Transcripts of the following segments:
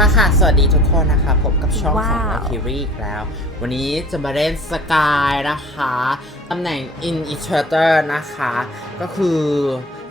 ละค่ะ สวัสดีทุกคนนะคะผมกับช่องของว้าววาคิรีอีกแล้ว วันนี้จะมาเล่นสกายนะคะ ตำแหน่ง In i t r a t o r นะคะ ก็คือ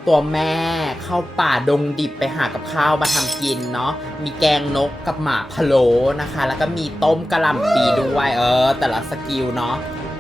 ตัวแม่เข้าป่าดงดิบไปหากับข้าวมาทำกินเนาะ มีแกงนกกับหมาพะโล้นะคะ แล้วก็มีต้มกระหล่ำปีด้วย เออ แต่ละสกิลเนาะ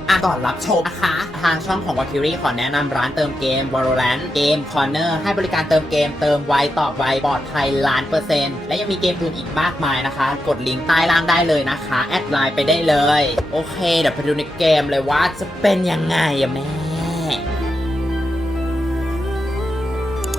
อะก่อนรับชมนะคะ ทางช่องของ w a k i r i ขอแนะนำร้านเติมเกม Valorant เกม Corner ให้บริการเติมเกมเติมไวตอบไวปลอดภัยล้านเปอร์เซ็นต์และยังมีเกมอื่นอีกมากมายนะคะ กดลิงก์ใต้ล่างได้เลยนะคะ แอดไลน์ไปได้เลย โอเค เดี๋ยวไปดูในเกมเลยว่าจะเป็นยังไงอะแม่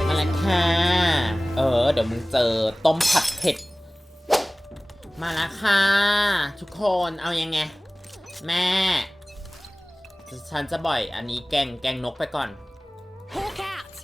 มาแล้วค่ะ เออ เดี๋ยวมึงเจอต้มผัดเผ็ด มาแล้วค่ะ ทุกคนเอายังไง แม่ ฉันจะบ่อยอันนี้แกงแกงนกไปก่อน Hawk out!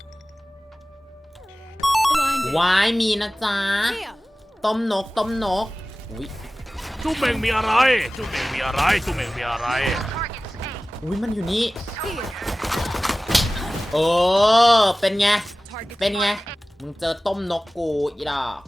Blinded. วายมีนะจ๊ะ Here! ต้มนกต้มนกอุ้ยจุ๊บเมงมีอะไรจุ๊บเมงมีอะไรจุ๊บเมงมีอะไร อุ้ยมันอยู่นี่ Here! เออเป็นไง Target เป็นไง มึงเจอต้มนกกูอีดอก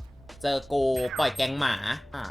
เจอกูปล่อยแกงหมา อะ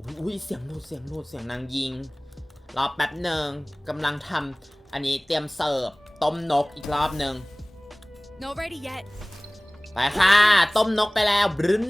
อุ้ยอุ้ยเสียงโน้ตเสียงโน้ตเสียงนางยิง รอแป๊บหนึ่งกำลังทำอันนี้เตรียมเสิร์ฟต้มนกอีกรอบหนึ่ง Not ready yet. ไปค่ะ ต้มนกไปแล้วบรึ้น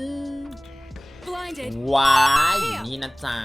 Blinded. ว้ายอยู่นี่นะจ๊ะ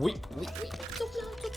อุ้ยอุ้ยอุ๊ยจุ๊บแล้วจุ๊บ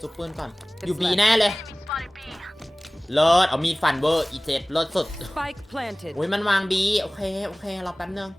จุ๊บปืนก่อน อยู่บีแน่เลย เลิศเอามีดฟันเวอร์อีเจ็ดเลิศสุด Spike planted. อุ้ยมันวางบีโอเคโอเครอแป๊บนึง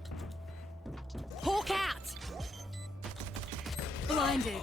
Hawk out! Blinded.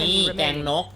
One นี่ enemy แกง remaining. นก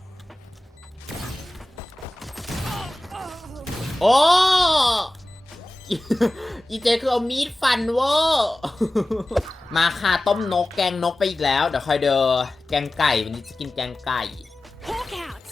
โอ้อีเจคือเอามีดฟันเวอร์มาค่ะต้มนกแกงนกไปอีกแล้ว เดี๋ยวคอยเดอแกงไก่ วันนี้จะกินแกงไก่ Hawk out!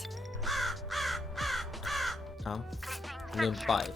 เอ้าลืมปล่อย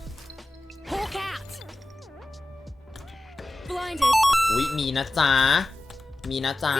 Hawk out! Blinded. อุ๊ยมีนะจ๊ะ มีนะจ๊ะ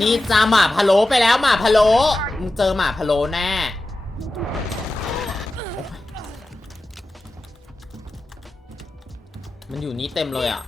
นี่จ้าหมาพะโล้ไปแล้วหมาพะโล้มึงเจอหมาพะโล้แน่มันอยู่นี่เต็มเลยอะ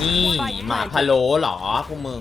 นี่หมาพะโล้เหรอพวกมึง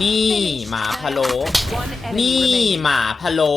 นี่หมาพะโล้นี่หมาพะโล้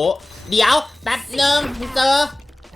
เดี๋ยวแป๊บนึงเจอ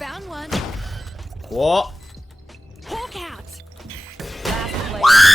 Found one. โว้ Hawk out! Last player.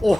โอ้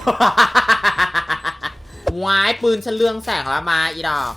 วายปืนฉันเรืองแสงแล้วมาอีดอก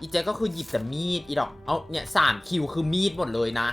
อีเจก็คือหยิบแต่มีดอีดอก เอาเนี่ยสามคิวคือมีดหมดเลยนะ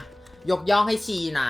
ยกย่องให้ชีนะ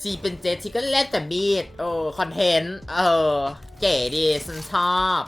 ชีเป็นเจชีก็เล่นแต่มีด เออ คอนเทนต์ เออ เก๋ดีฉันชอบ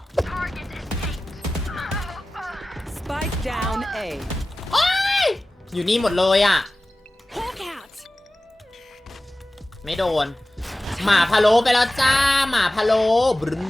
Spike down A. โอ๊ยอยู่นี่หมดเลยอะ Hawk out! ไม่โดน หมาพะโล้ไปแล้วจ้า หมาพะโล้บรึ้น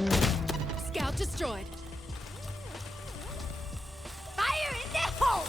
Scout destroyed. Fire in the hole!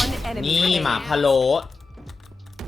One enemy นี่ remaining. หมาพะโล้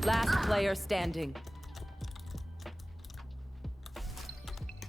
Last player standing.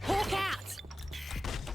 Hawk out!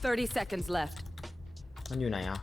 30 seconds left. มันอยู่ไหนอะ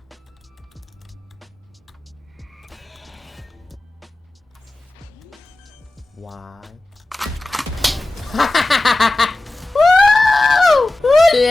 วาย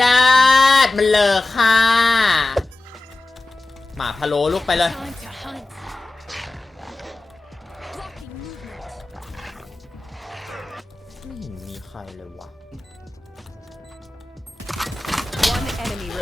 ลาดมันเลอค่ะ หมาพะโล้ลุกไปเลย Time เห็นมีใครเลยวะ One enemy remaining.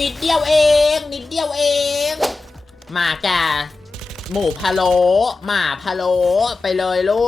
นิดเดียวเอง นิดเดียวเอง มาแกหมูพะโล้หมาพะโล้ไปเลยลู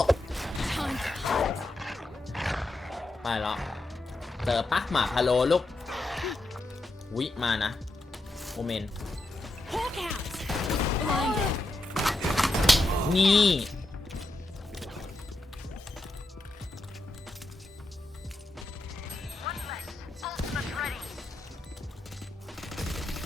ก Time to hunt. ไปแล้วเจอปักหมาพะโล้ลูก วิมานะ โอเมน Hawk out! Blinded. นี่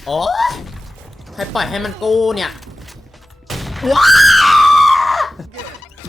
โอ้ยใครปล่อยให้มันกู้เนี่ยว้า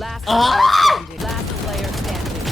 Last Oh. player standing. Last player standing.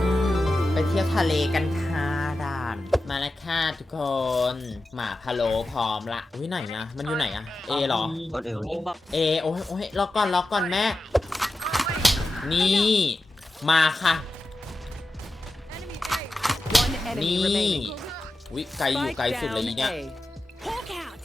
อืมไปเที่ยวทะเลกันค่ะด่าน มาแล้วค่ะทุกคน หมาพะโล้พร้อมละอุ้ยไหนอะมันอยู่ไหนอะเอเหรอ กดเอวนี่เอโอ้ยโอ้ยรอก่อนรอก่อนแม่ นี่ มาค่ะ One enemy นี่ remaining. วิไกลอยู่ Spike ไกลสุดเลย down อีเนี่ย A. Hawk out.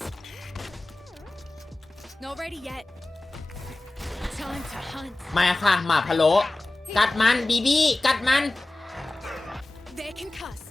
Not ready yet. Time to hunt. มาค่ะ หมาพะโล้กัดมันบีบีกัดมัน They're concussed.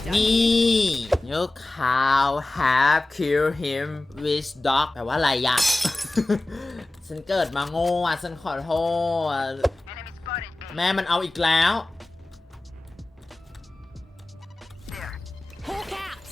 Ready done. นี่ยก how have killed him with dog แปลว่าอะไรอะฉันเกิดมาโง่อะฉันขอโทษ แม่มันเอาอีกแล้ว Hawk out.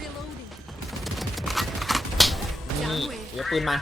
Reloading. นี่เดี๋ยวปืนมา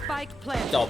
Spike planted. จบ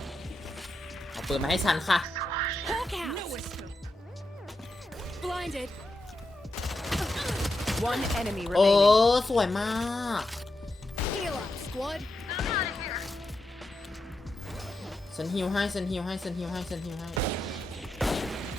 เอาปืนมาให้ฉันค่ะ Hawk out. Blinded. One enemy โอ้ remaining. สวยมาก Heal up, squad. ฉันฮิวให้ฉันฮิวให้ฉันฮิวให้ฉันฮิวให้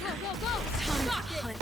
Go, go, go. Time to hunt.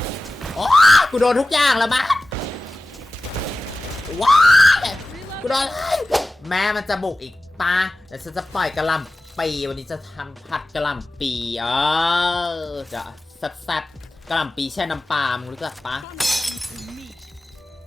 โอ้กูโดนทุกอย่างแล้วมาว้ายกูโดนแม่มันจะบุกอีกปาเดี๋ยวฉันจะปล่อยกระหลำปีวันนี้จะทำผัดกระหลำปีเออจะแซ่บๆ กระหลำปีแช่น้ำปลามึงรู้จักปะ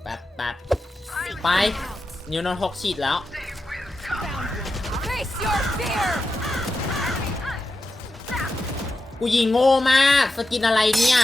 แป๊บแป๊บไป นิวนอนหกฉีดแล้ว Face your fear. กูยิงโง่มาก สกินอะไรเนี่ย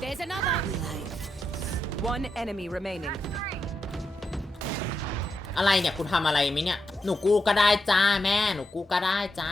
There's another. One enemy remaining. อะไรเนี่ยกูทำอะไรไหมเนี่ย หนูกู้ก็ได้จ้าแม่ หนูกู้ก็ได้จ้า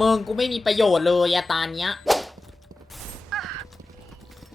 มึงกูไม่มีประโยชน์เลยอะตาเนี้ย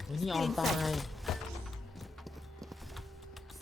อุ๊ยนี่ออนตาย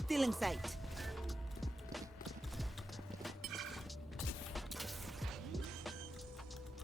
Still in sight.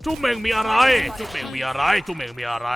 จุ๊บเหม่งมีอะไร จุ๊บเหม่งมีอะไร จุ๊บเหม่งมีอะไร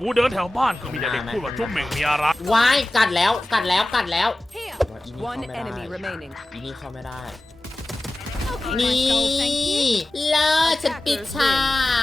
กูเดินแถวบ้านก็มีแต่เด็กพูดว่าจุ๊บเหม่งมีอะไร วายกัดแล้วกัดแล้วกัดแล้ว Here. ว่าอีนี่เข้า One ไม่ได้ enemy remaining. อีนี่เข้าไม่ได้ Okay, นี่ let's go. Thank you. เลิศฉันปิดฉา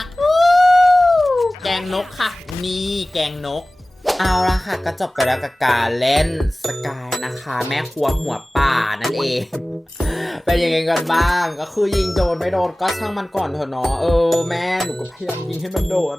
กวู้แกงนกค่ะ นี่แกงนก เอาละค่ะก็จบไปแล้วกับการเล่นสกายนะคะ แม่ครัวหัวป่านั่นเอง เป็นยังไงกันบ้างก็คือยิงโดนไม่โดนก็ช่างมันก่อนเถอะเนาะเออแม่หนูก็พยายามยิงให้มันโดน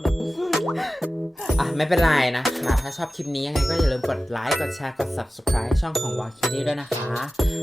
อะไม่เป็นไรนะคะ ถ้าชอบคลิปนี้ยังไงก็อย่าลืมกดไลค์กดแชร์กด subscribe ช่องของวาคิรี่ด้วยนะคะ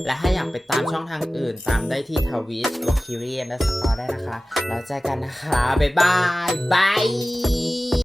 และถ้าอยากไปตามช่องทางอื่น ตามได้ที่ทวิชวาคิรี่และสกอร์ได้นะคะ แล้วเจอกันนะคะบ๊ายบายบาย